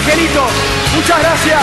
Angelito. Muchas gracias.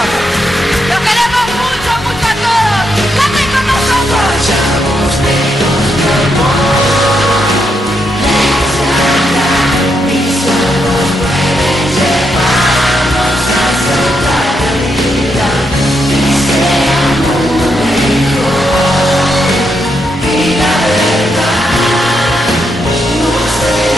Los queremos mucho, mucho a todos. Canten con nosotros.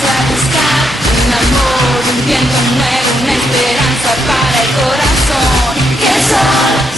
Un amor, un viento nuevo, una esperanza para el corazón. Que eso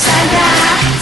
salga,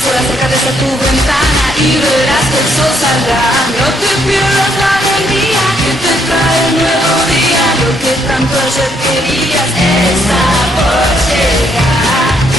sola cerca de esta tu ventana Y verás que eso saldrá. no te pierdas la alegría Que te trae un nuevo día. Lo que tanto hacer querías, es amor llegar.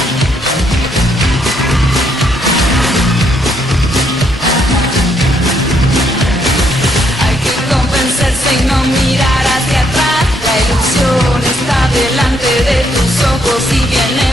locos y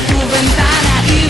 tu ventana y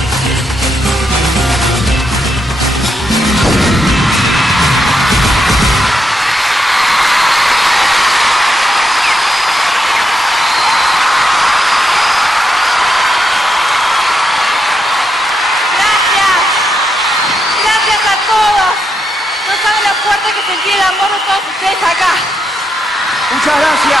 Muchas gracias.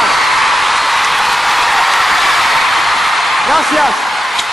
Gracias.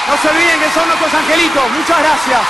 No se olviden que son nuestros angelitos. Muchas gracias.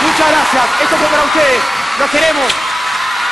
Muchas gracias. Esto fue para ustedes. Los queremos.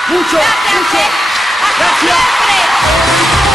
Mucho, gracias, mucho. Gracias.